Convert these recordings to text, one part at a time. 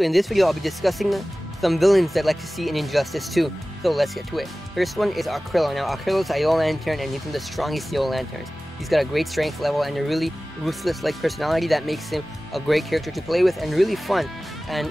So in this video, I'll be discussing some villains that I'd like to see in Injustice 2. So let's get to it. First one is Arkillo. Now is a Yellow Lantern and he's one of the strongest Yellow Lanterns. He's got a great strength level and a really ruthless-like personality that makes him a great character to play with and really fun. And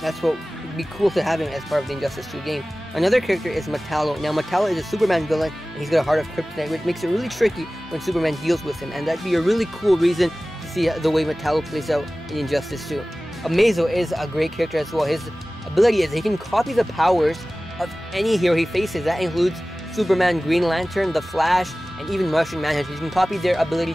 that's what would be cool to have him as part of the Injustice 2 game. Another character is Metallo. Now Metallo is a Superman villain and he's got a heart of kryptonite which makes it really tricky when Superman deals with him and that'd be a really cool reason to see the way Metallo plays out in Injustice 2. Amazo is a great character as well. His ability is he can copy the powers of any hero he faces. That includes Superman, Green Lantern, The Flash, and even Martian Manhunter. You can copy their ability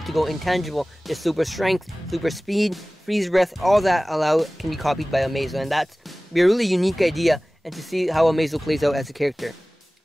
to go intangible. Their super strength, super speed, freeze breath, all that allow can be copied by Amazo, and that's be a really unique idea. And to see how Amazo plays out as a character.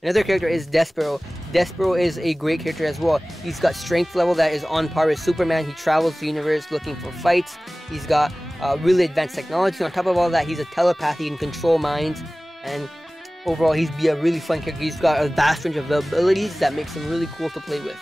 Another character is Despero. Despero is a great character as well. He's got strength level that is on par with Superman. He travels the universe looking for fights. He's got uh, really advanced technology. On top of all that, he's a telepath. He can control minds. And overall, he's be a really fun character. He's got a vast range of abilities that makes him really cool to play with.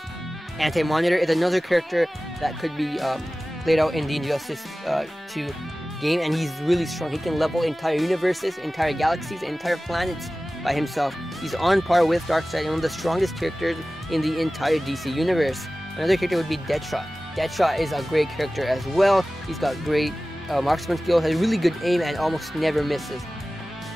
Anti-Monitor is another character that could be um, played out in the Injustice uh, 2 game. And he's really strong. He can level entire universes, entire galaxies, entire planets by himself. He's on par with Darkseid, one of the strongest characters in the entire DC universe. Another character would be Deadshot. Deadshot is a great character as well. He's got great uh, marksman skill, has really good aim, and almost never misses.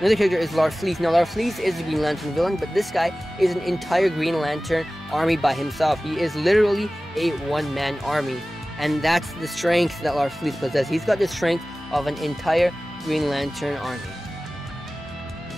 Another character is Larfleeze. Now, Larfleeze is a Green Lantern villain, but this guy is an entire Green Lantern army by himself. He is literally a one-man army, and that's the strength that Larfleeze possesses. He's got the strength of an entire Green Lantern army.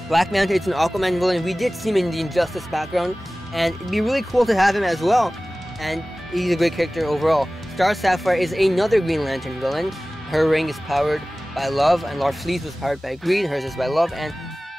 Black Manta is an Aquaman villain. We did see him in the Injustice background, and it'd be really cool to have him as well. And he's a great character overall. Star Sapphire is another Green Lantern villain. Her ring is powered by love, and Larfleeze was powered by greed. Hers is by love, and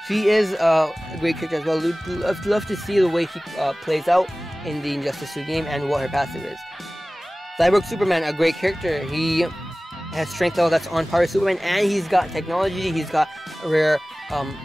she is uh, a great character as well. I'd love to see the way she uh, plays out in the Injustice 2 game and what her passive is. Cyborg Superman, a great character. He has strength level that's on par with Superman, and he's got technology. He's got rare, um,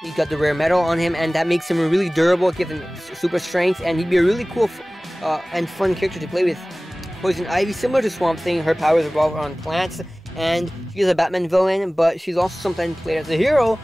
he's got the rare metal on him, and that makes him really durable, gives him super strength, and he'd be a really cool uh, and fun character to play with. Poison Ivy, similar to Swamp Thing, her powers revolve around plants and she's a Batman villain, but she's also sometimes played as a hero,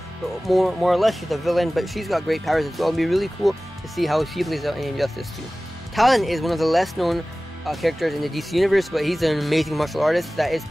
more more or less she's a villain, but she's got great powers as well. It'd be really cool to see how she plays out in Injustice 2. Talon is one of the less known uh, characters in the DC universe, but he's an amazing martial artist that is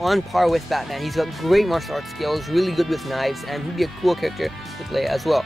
on par with Batman. He's got great martial arts skills, really good with knives, and he'd be a cool character to play as well.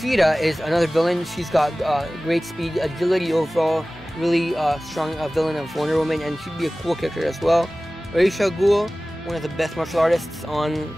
Cheetah is another villain. She's got uh, great speed, agility overall, really uh, strong uh, villain of Wonder Woman, and she'd be a cool character as well. Al Ghul, one of the best martial artists on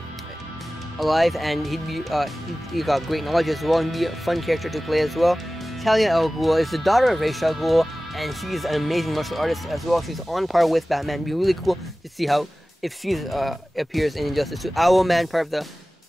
alive, and he'd be uh, he, he got great knowledge as well, and be a fun character to play as well. Talia al Ghul is the daughter of Ra's al Ghul, and she's an amazing martial artist as well. She's on par with Batman. It'd be really cool to see how if she uh, appears in Injustice 2. Owlman, part of the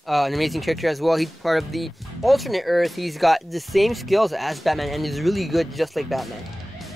uh, an amazing character as well. He's part of the alternate Earth. He's got the same skills as Batman and is really good just like Batman.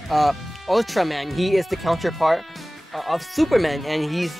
Uh, Ultraman, he is the counterpart uh, of Superman, and he's,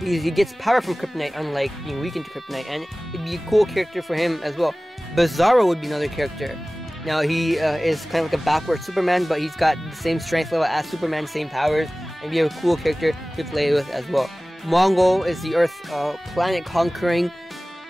he's he gets power from Kryptonite, unlike being weakened to Kryptonite, and it'd be a cool character for him as well. Bizarro would be another character. Now he uh, is kind of like a backward Superman, but he's got the same strength level as Superman, same powers, and be a cool character to play with as well. Mongul is the Earth uh, planet conquering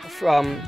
from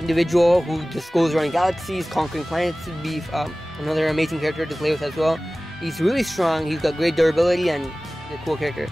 individual who just goes around galaxies, conquering planets. Would be um, another amazing character to play with as well. He's really strong. He's got great durability and a cool character.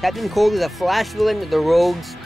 Captain Cold is a Flash villain. The Rogues,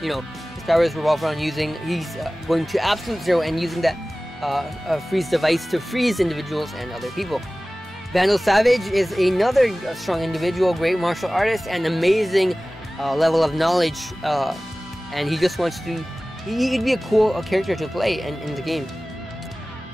you know, his powers revolve around using. He's uh, going to absolute zero and using that uh, uh, freeze device to freeze individuals and other people. Vandal Savage is another uh, strong individual, great martial artist, and amazing uh, level of knowledge. Uh, and he just wants to. He, would be a cool character to play in, in the game.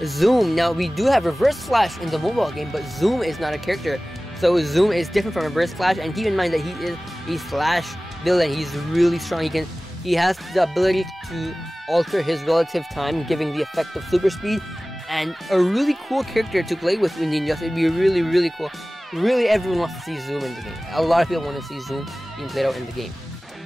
Zoom. Now we do have Reverse Flash in the mobile game, but Zoom is not a character. So Zoom is different from Reverse Flash, and keep in mind that he is a Flash villain. He's really strong. He can, he has the ability to alter his relative time, giving the effect of super speed, and a really cool character to play with in Ninjas. It'd be really, really cool. Really, everyone wants to see Zoom in the game. A lot of people want to see Zoom being played out in the game.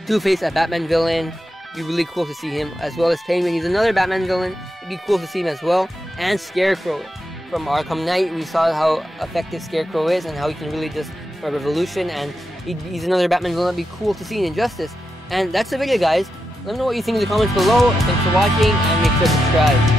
Two-Face, a Batman villain. Be really cool to see him, as well as Penguin. He's another Batman villain. It'd be cool to see him as well. And Scarecrow from Arkham Knight, we saw how effective Scarecrow is and how he can really just a revolution. And he's another Batman villain. It'd be cool to see in Injustice. And that's the video, guys. Let me know what you think in the comments below. Thanks for watching, and make sure to subscribe.